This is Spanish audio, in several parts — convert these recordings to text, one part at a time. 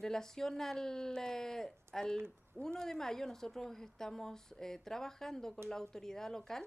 en relación al, eh, al 1 de mayo, nosotros estamos eh, trabajando con la autoridad local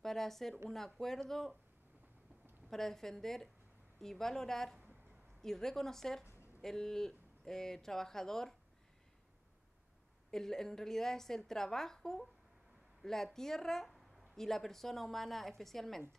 para hacer un acuerdo para defender y valorar y reconocer el eh, trabajador. En realidad es el trabajo, la tierra y la persona humana especialmente.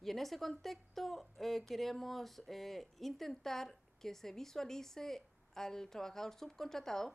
Y en ese contexto eh, queremos eh, intentar que se visualice al trabajador subcontratado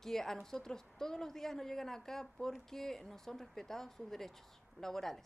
que a nosotros todos los días nos llegan acá porque no son respetados sus derechos laborales.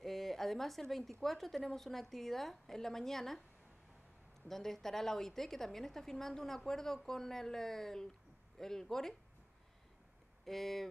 Eh, además, el 24 tenemos una actividad en la mañana donde estará la OIT, que también está firmando un acuerdo con el, el- el GORE eh,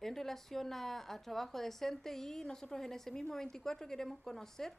en relación a, a trabajo decente y nosotros en ese mismo 24 queremos conocer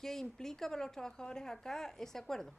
qué implica para los trabajadores acá ese acuerdo.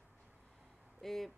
Eh,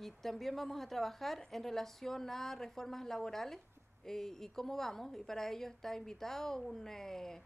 y también vamos a trabajar en relación a reformas laborales eh, y cómo vamos. Y para ello está invitado un, eh,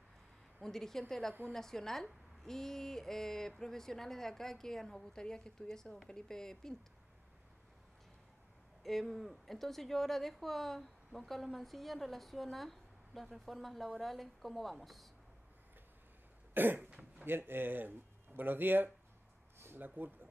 un dirigente de la CUN Nacional y profesionales de acá que nos gustaría que estuviese don Felipe Pinto. Em, entonces yo ahora dejo a don Carlos Mancilla en relación a las reformas laborales, cómo vamos. Bien, eh, buenos días.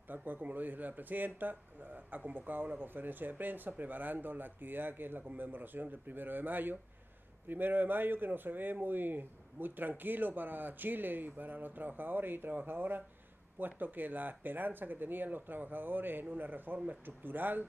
Tal cual como lo dice la presidenta, ha convocado una conferencia de prensa preparando la actividad que es la conmemoración del primero de mayo. Primero de mayo que no se ve muy, muy tranquilo para Chile y para los trabajadores y trabajadoras, puesto que la esperanza que tenían los trabajadores en una reforma estructural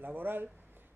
laboral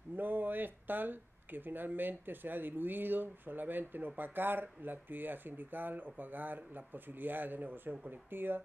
no es tal que finalmente se ha diluido solamente en opacar la actividad sindical, opacar las posibilidades de negociación colectiva,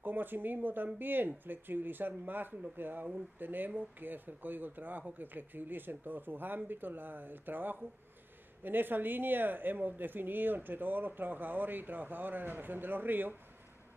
como asimismo también flexibilizar más lo que aún tenemos, que es el Código del Trabajo, que flexibilice en todos sus ámbitos el trabajo. En esa línea hemos definido entre todos los trabajadores y trabajadoras de la región de los ríos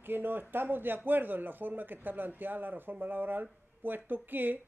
que no estamos de acuerdo en la forma que está planteada la reforma laboral, puesto que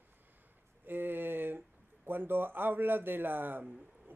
eh, cuando habla de, la,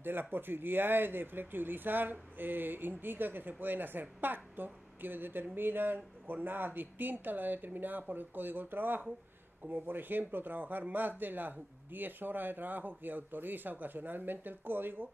de las posibilidades de flexibilizar, eh, indica que se pueden hacer pactos que determinan jornadas distintas a las determinadas por el Código del Trabajo, como por ejemplo trabajar más de las 10 horas de trabajo que autoriza ocasionalmente el Código,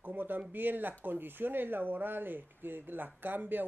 como también las condiciones laborales que las cambia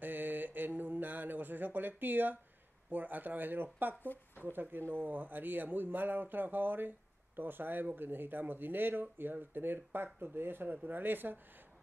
eh, en una negociación colectiva por, a través de los pactos, cosa que nos haría muy mal a los trabajadores. Todos sabemos que necesitamos dinero y al tener pactos de esa naturaleza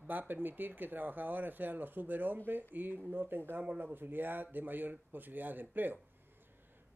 va a permitir que trabajadores sean los superhombres y no tengamos la posibilidad de mayor posibilidad de empleo.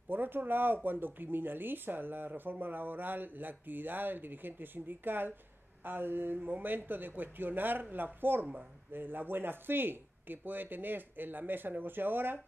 Por otro lado, cuando criminaliza la reforma laboral la actividad del dirigente sindical, al momento de cuestionar la forma, la buena fe que puede tener en la mesa negociadora,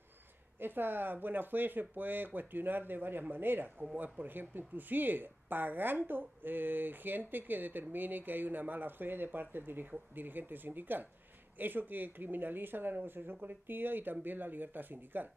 esa buena fe se puede cuestionar de varias maneras, como es por ejemplo inclusive pagando eh, gente que determine que hay una mala fe de parte del dirigente sindical. Eso que criminaliza la negociación colectiva y también la libertad sindical.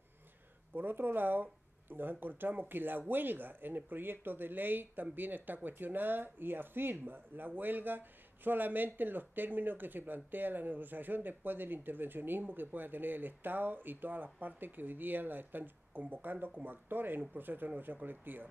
Por otro lado, nos encontramos que la huelga en el proyecto de ley también está cuestionada y afirma la huelga solamente en los términos que se plantea la negociación después del intervencionismo que pueda tener el Estado y todas las partes que hoy día la están convocando como actores en un proceso de negociación colectiva.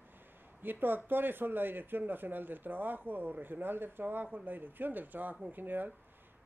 Y estos actores son la Dirección Nacional del Trabajo o Regional del Trabajo, la Dirección del Trabajo en general,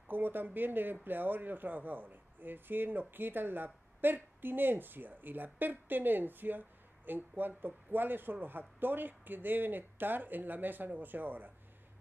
como también el empleador y los trabajadores. Es decir, nos quitan la pertinencia y la pertenencia en cuanto a cuáles son los actores que deben estar en la mesa negociadora.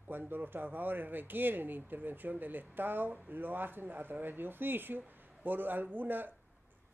Cuando los trabajadores requieren intervención del Estado, lo hacen a través de oficio por alguna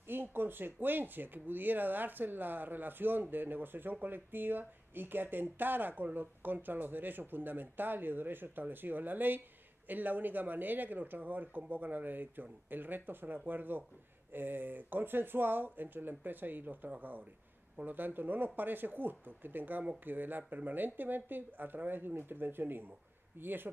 inconsecuencia que pudiera darse en la relación de negociación colectiva y que atentara contra los derechos fundamentales los derechos establecidos en la ley, es la única manera que los trabajadores convocan a la elección. El resto son acuerdos eh, consensuados entre la empresa y los trabajadores. Por lo tanto, no nos parece justo que tengamos que velar permanentemente a través de un intervencionismo. Y eso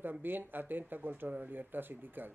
también atenta contra la libertad sindical.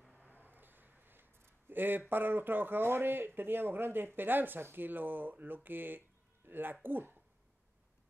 Eh, para los trabajadores teníamos grandes esperanzas que lo, lo que la CUT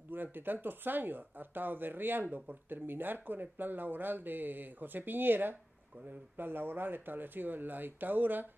durante tantos años ha estado berreando por terminar con el plan laboral de José Piñera, con el plan laboral establecido en la dictadura,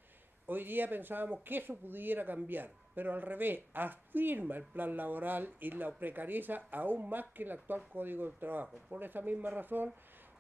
hoy día pensábamos que eso pudiera cambiar, pero al revés, afirma el plan laboral y lo precariza aún más que el actual Código del Trabajo. Por esa misma razón,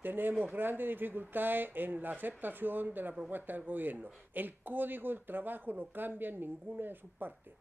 tenemos grandes dificultades en la aceptación de la propuesta del gobierno. El Código del Trabajo no cambia en ninguna de sus partes.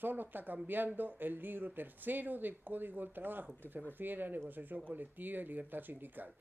Solo está cambiando el libro tercero del Código del Trabajo, que se refiere a negociación colectiva y libertad sindical.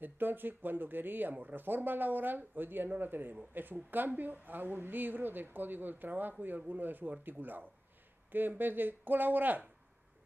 Entonces, cuando queríamos reforma laboral, hoy día no la tenemos. Es un cambio a un libro del Código del Trabajo y algunos de sus articulados, que en vez de colaborar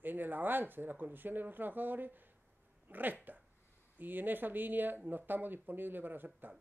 en el avance de las condiciones de los trabajadores, resta. Y en esa línea no estamos disponibles para aceptarlo.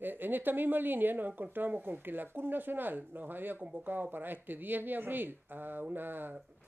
Eh, en esta misma línea nos encontramos con que la CUR Nacional nos había convocado para este 10 de abril a un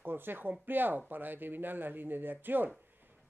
consejo ampliado para determinar las líneas de acción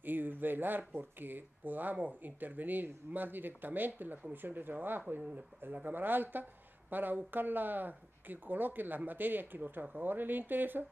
y velar porque podamos intervenir más directamente en la Comisión de Trabajo en la Cámara Alta para buscar la, que coloquen las materias que a los trabajadores les interesan.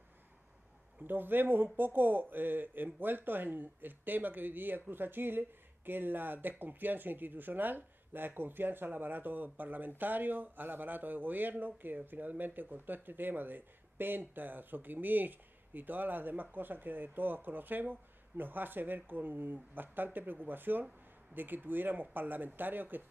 Nos vemos un poco eh, envueltos en el tema que hoy día cruza Chile, que es la desconfianza institucional, la desconfianza al aparato parlamentario, al aparato de gobierno, que finalmente con todo este tema de Penta, Soquimich y todas las demás cosas que todos conocemos, nos hace ver con bastante preocupación de que tuviéramos parlamentarios que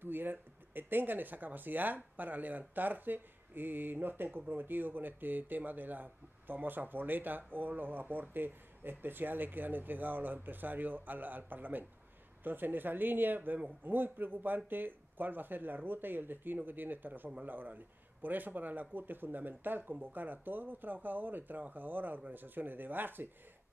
tuvieran, eh, tengan esa capacidad para levantarse y no estén comprometidos con este tema de las famosas boletas o los aportes especiales que han entregado los empresarios al, Parlamento. Entonces, en esa línea vemos muy preocupante cuál va a ser la ruta y el destino que tiene esta reforma laboral. Por eso para la CUT es fundamental convocar a todos los trabajadores y trabajadoras, organizaciones de base,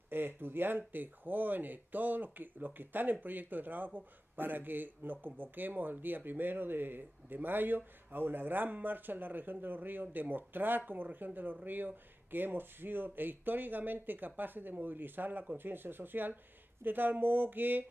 estudiantes, jóvenes, todos los que, los que están en proyectos de trabajo, para que nos convoquemos el día primero de, mayo a una gran marcha en la región de los ríos, demostrar como región de los ríos que hemos sido históricamente capaces de movilizar la conciencia social, de tal modo que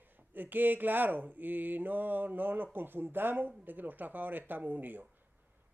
quede claro y no, no nos confundamos de que los trabajadores estamos unidos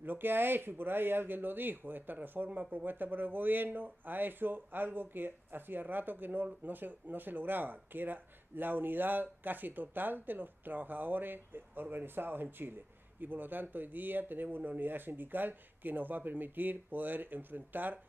lo que ha hecho, y por ahí alguien lo dijo, esta reforma propuesta por el gobierno ha hecho algo que hacía rato que no, no, se, no se lograba, que era la unidad casi total de los trabajadores eh, organizados en Chile. Y por lo tanto hoy día tenemos una unidad sindical que nos va a permitir poder enfrentar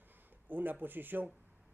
una posición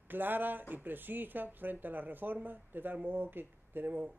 clara y precisa frente a la reforma, de tal modo que tenemos,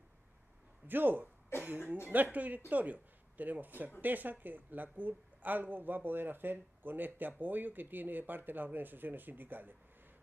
yo y nuestro directorio, tenemos certeza que la CUT algo va a poder hacer con este apoyo que tiene de parte de las organizaciones sindicales.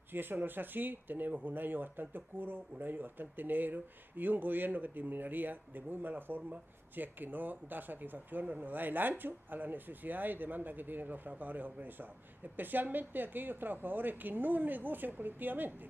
Si eso no es así, tenemos un año bastante oscuro, un año bastante negro y un gobierno que terminaría de muy mala forma si es que no da satisfacción no da el ancho a las necesidades y demandas que tienen los trabajadores organizados. Especialmente aquellos trabajadores que no negocian colectivamente.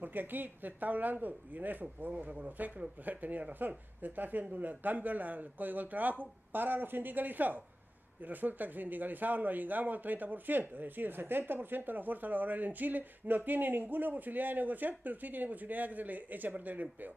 Porque aquí se está hablando, y en eso podemos reconocer que los profesores tenían razón, se está haciendo un cambio al Código del Trabajo para los sindicalizados y resulta que sindicalizados no llegamos al 30%, es decir, el 70% de la fuerza laboral en Chile no tiene ninguna posibilidad de negociar, pero sí tiene posibilidad de que se les eche a perder el empleo.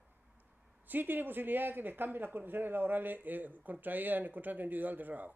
Sí tiene posibilidad de que les cambien las condiciones laborales eh, contraídas en el contrato individual de trabajo.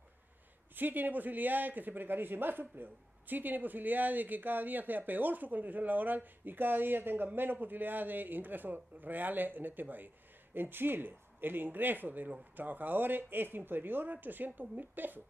Sí tiene posibilidad de que se precarice más su empleo. Sí tiene posibilidad de que cada día sea peor su condición laboral y cada día tengan menos posibilidades de ingresos reales en este país. En Chile, el ingreso de los trabajadores es inferior a 300 mil pesos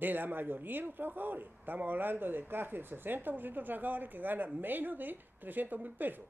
de la mayoría de los trabajadores. Estamos hablando de casi el 60% de los trabajadores que ganan menos de 300 mil pesos.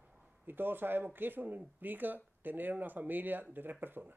Y todos sabemos que eso no implica tener una familia de tres personas.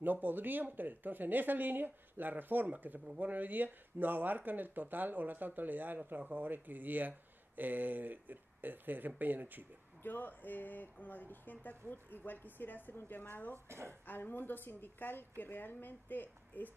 No podríamos tener. Entonces, en esa línea, las reformas que se proponen hoy día no abarcan el total o la totalidad de los trabajadores que hoy día eh, eh, se desempeñan en Chile yo eh, como dirigente ACUT igual quisiera hacer un llamado al mundo sindical que realmente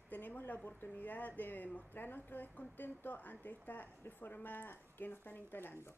tenemos la oportunidad de demostrar nuestro descontento ante esta reforma que nos están instalando.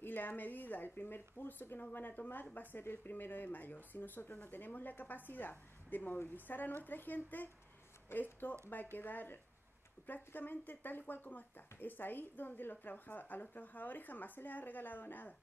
Y la medida, el primer pulso que nos van a tomar va a ser el primero de mayo. Si nosotros no tenemos la capacidad de movilizar a nuestra gente, esto va a quedar prácticamente tal y cual como está. Es ahí donde los a los trabajadores jamás se les ha regalado nada.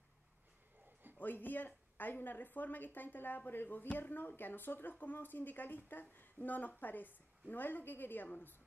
Hoy día hay una reforma que está instalada por el gobierno que a nosotros como sindicalistas no nos parece, no es lo que queríamos nosotros.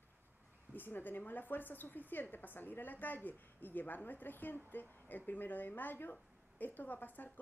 Y si no tenemos la fuerza suficiente para salir a la calle y llevar nuestra gente el primero de mayo, esto va a pasar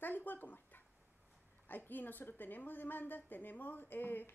tal y cual como está. Aquí nosotros tenemos demandas, tenemos eh,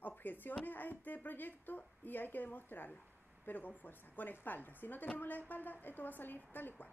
objeciones a este proyecto y hay que demostrarlo. pero con fuerza, con espalda. Si no tenemos la espalda, esto va a salir tal y cual.